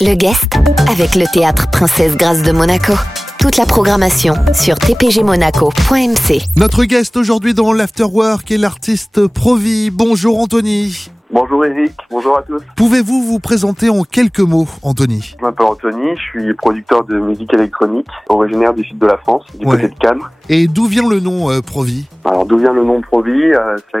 Le guest avec le théâtre Princesse Grâce de Monaco. Toute la programmation sur tpgmonaco.mc. Notre guest aujourd'hui dans l'Afterwork est l'artiste Provi. Bonjour Anthony. Bonjour Eric, bonjour à tous. Pouvez-vous vous présenter en quelques mots, Anthony? Je m'appelle Anthony, je suis producteur de musique électronique, originaire du sud de la France, du Ouais. côté de Cannes. Et d'où vient le nom euh, Provi? Alors d'où vient le nom Provi Euh, Ça a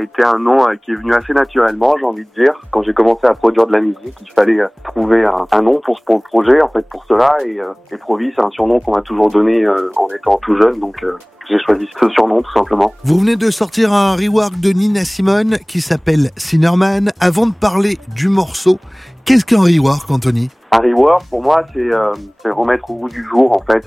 été un nom euh, qui est venu assez naturellement, j'ai envie de dire. Quand j'ai commencé à produire de la musique, il fallait euh, trouver un, nom pour, le projet, en fait pour cela. Et, et Provi, c'est un surnom qu'on m'a toujours donné en étant tout jeune, donc j'ai choisi ce surnom tout simplement. Vous venez de sortir un rework de Nina Simone qui s'appelle Sinnerman. Avant de parler du morceau, qu'est-ce qu'un rework, Anthony? Un rework, pour moi, c'est euh, remettre au goût du jour, en fait,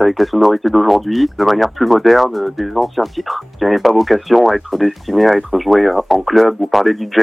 avec la sonorité d'aujourd'hui, de manière plus moderne, euh, des anciens titres qui n'avaient pas vocation à être destinés à être joués euh, en club ou par les DJ.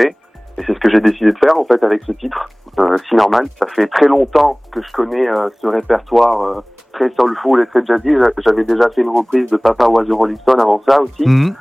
Et c'est ce que j'ai décidé de faire, en fait, avec ce titre, euh, Sinnerman. Ça fait très longtemps que je connais euh, ce répertoire euh, très soulful et très jazzy. J'a- J'avais déjà fait une reprise de Papa Was a Rolling Stone avant ça aussi. Mhm.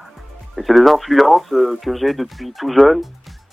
Et c'est des influences que j'ai depuis tout jeune,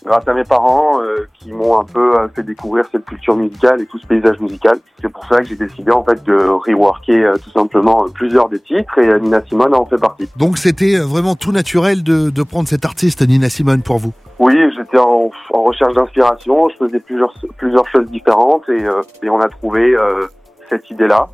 grâce à mes parents euh, qui m'ont un peu euh, fait découvrir cette culture musicale et tout ce paysage musical. C'est pour ça que j'ai décidé en fait de reworker euh, tout simplement euh, plusieurs des titres et euh, Nina Simone en fait partie. Donc c'était vraiment tout naturel de, de prendre cet artiste Nina Simone pour vous? Oui, j'étais en, en recherche d'inspiration, je faisais plusieurs plusieurs choses différentes et, euh, et on a trouvé euh, cette idée-là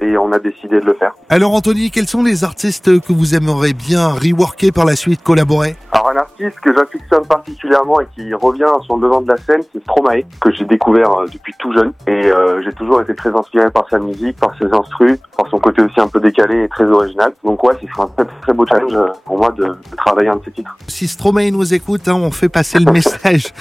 et on a décidé de le faire. Alors Anthony, quels sont les artistes que vous aimeriez bien reworker par la suite, collaborer? Alors un artiste que j'affectionne particulièrement et qui revient sur le devant de la scène, c'est Stromae, que j'ai découvert euh, depuis tout jeune. Et euh, j'ai toujours été très inspiré par sa musique, par ses instrus, par son côté aussi un peu décalé et très original. Donc ouais, ce sera un très, très beau challenge euh, pour moi de, de travailler un de ces titres. Si Stromae nous écoute, hein, on fait passer le message.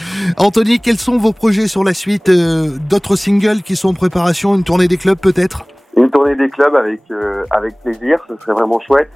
Anthony, quels sont vos projets sur la suite euh, D'autres singles qui sont en préparation Une tournée des clubs peut-être? Une tournée des clubs avec euh, avec plaisir, ce serait vraiment chouette.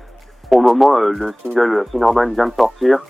Pour le moment, euh, le single Sinnerman vient de sortir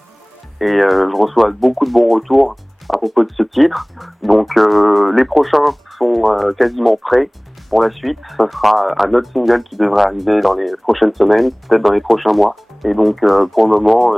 et euh, je reçois beaucoup de bons retours à propos de ce titre. Donc euh, les prochains sont euh, quasiment prêts. Pour la suite, ça sera un autre single qui devrait arriver dans les prochaines semaines, peut-être dans les prochains mois. Et donc euh, pour le moment,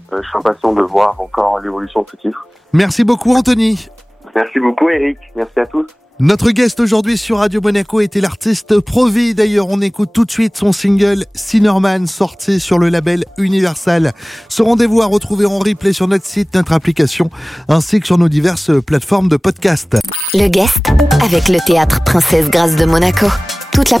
je suis impatient de voir encore l'évolution de ce titre. Merci beaucoup Anthony. Merci beaucoup Eric, merci à tous. Notre guest aujourd'hui sur Radio Monaco était l'artiste Provi. D'ailleurs, on écoute tout de suite son single Sinnerman sorti sur le label Universal. Ce rendez-vous à retrouver en replay sur notre site, notre application, ainsi que sur nos diverses plateformes de podcast. Le guest avec le théâtre Princesse Grâce de Monaco. Toute la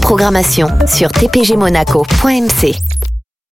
programmation sur tpgmonaco.mc.